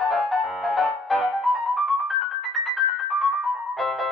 Thank you.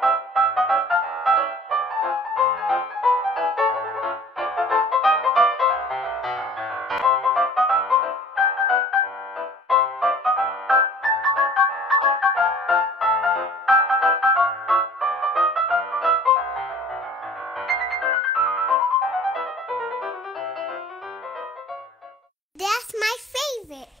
it.